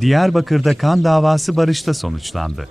Diyarbakır'da kan davası barışta sonuçlandı.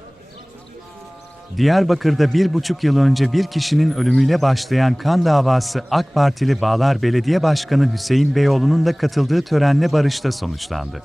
Diyarbakır'da bir buçuk yıl önce bir kişinin ölümüyle başlayan kan davası AK Partili Bağlar Belediye Başkanı Hüseyin Beyoğlu'nun da katıldığı törenle barışta sonuçlandı.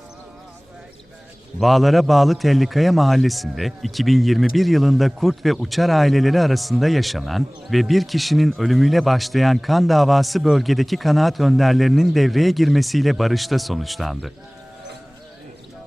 Bağlara bağlı Tellikaya Mahallesi'nde 2021 yılında kurt ve uçar aileleri arasında yaşanan ve bir kişinin ölümüyle başlayan kan davası bölgedeki kanaat önderlerinin devreye girmesiyle barışta sonuçlandı.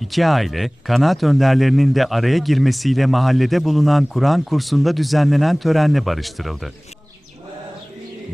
İki aile, kanaat önderlerinin de araya girmesiyle mahallede bulunan Kur'an kursunda düzenlenen törenle barıştırıldı.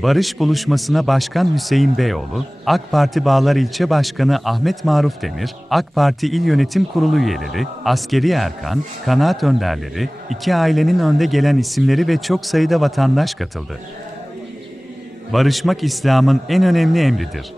Barış buluşmasına Başkan Hüseyin Beyoğlu, AK Parti Bağlar İlçe Başkanı Ahmet Maruf Demir, AK Parti İl Yönetim Kurulu üyeleri, askeri erkan, kanaat önderleri, iki ailenin önde gelen isimleri ve çok sayıda vatandaş katıldı. Barışmak İslam'ın en önemli emridir.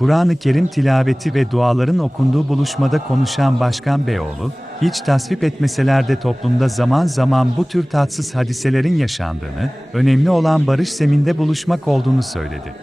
Kur'an-ı Kerim tilaveti ve duaların okunduğu buluşmada konuşan Başkan Beyoğlu, hiç tasvip etmeseler de toplumda zaman zaman bu tür tatsız hadiselerin yaşandığını, önemli olan barış zeminde buluşmak olduğunu söyledi.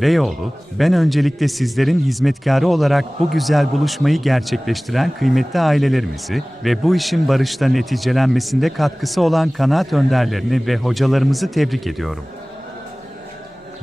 Beyoğlu, ben öncelikle sizlerin hizmetkarı olarak bu güzel buluşmayı gerçekleştiren kıymetli ailelerimizi ve bu işin barışta neticelenmesinde katkısı olan kanaat önderlerini ve hocalarımızı tebrik ediyorum.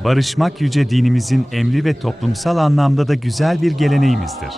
Barışmak yüce dinimizin emri ve toplumsal anlamda da güzel bir geleneğimizdir.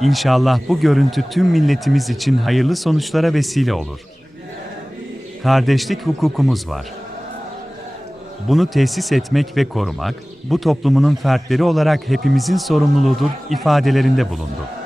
İnşallah bu görüntü tüm milletimiz için hayırlı sonuçlara vesile olur. Kardeşlik hukukumuz var. Bunu tesis etmek ve korumak, bu toplumunun fertleri olarak hepimizin sorumluluğudur ifadelerinde bulundu.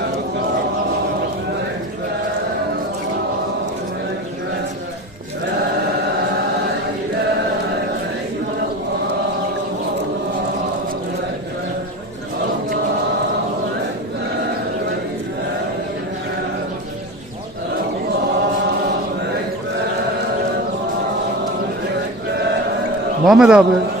Muhammed abi.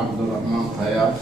Abdurrahman Kaya,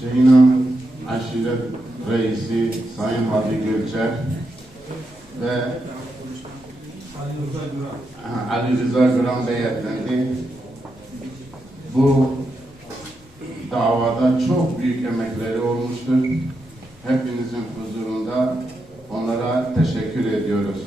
Şehinan Aşiret Reisi Sayın Hadi Gülçer ve Ali Rıza Güran Beyefendi bu davada çok büyük emekleri olmuştur. Hepinizin huzurunda onlara teşekkür ediyoruz.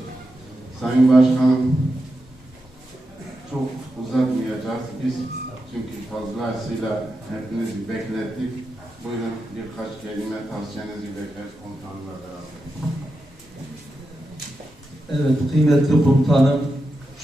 Sayın Başkanım, uzatmayacağız biz çünkü fazlasıyla hepinizi beklettik. Buyurun birkaç kelime tavsiyenizi bekleriz komutanımla beraber. Evet kıymetli komutanım,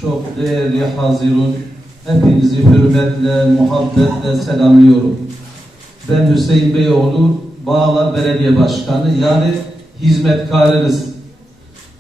çok değerli Hazirun, hepinizi hürmetle, muhabbetle selamlıyorum. Ben Hüseyin Beyoğlu, Bağlar Belediye Başkanı, yani hizmetkarınız.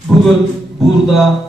Bugün burada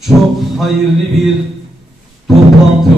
çok hayırlı bir toplantı.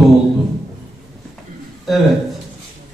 Evet,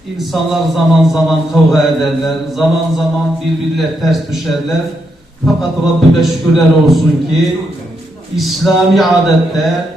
insanlar zaman zaman kavga ederler, zaman zaman birbirine ters düşerler. Fakat Rabbime şükürler olsun ki İslami adette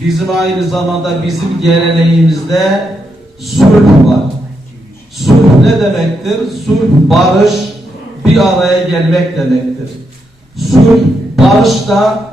bizim aynı zamanda bizim geleneğimizde sulh var. Sulh ne demektir? Sulh barış, bir araya gelmek demektir. Sulh, barış da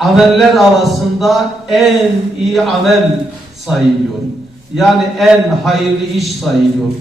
ameller arasında en iyi amel sayılıyor. Yani en hayırlı iş sayılıyor.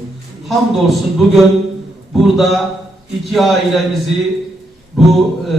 Hamdolsun bugün burada iki ailemizi bu e,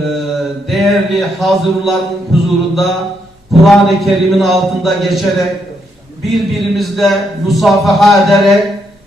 değerli hazırların huzurunda Kur'an-ı Kerim'in altında geçerek birbirimizle musafaha ederek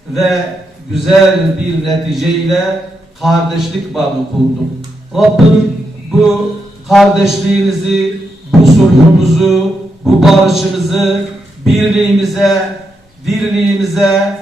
ve güzel bir neticeyle kardeşlik bağı kurduk. Rabbim bu kardeşliğinizi, bu sulhumuzu, bu barışımızı birliğimize, dirliğimize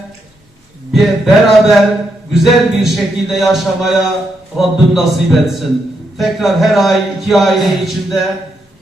bir beraber güzel bir şekilde yaşamaya Rabbim nasip etsin. Tekrar her ay iki aile içinde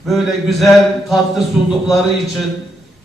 böyle güzel katkı sundukları için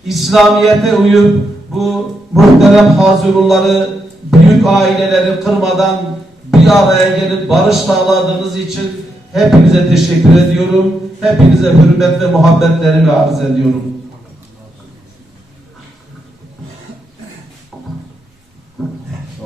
İslamiyet'e uyup bu muhterem hazırları büyük aileleri kırmadan bir araya gelip barış sağladığınız için hepinize teşekkür ediyorum. Hepinize hürmet ve muhabbetlerimi arz ediyorum.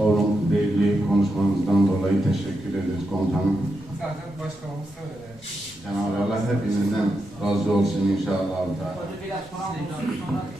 Olun değerli konuşmanızdan dolayı teşekkür ederiz komutanım. Zaten başkanımız söyledi. Cenab-ı Allah hepinizden razı olsun inşallah.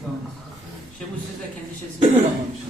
Sonra şey bu siz de kendi şeysini kullanmamış.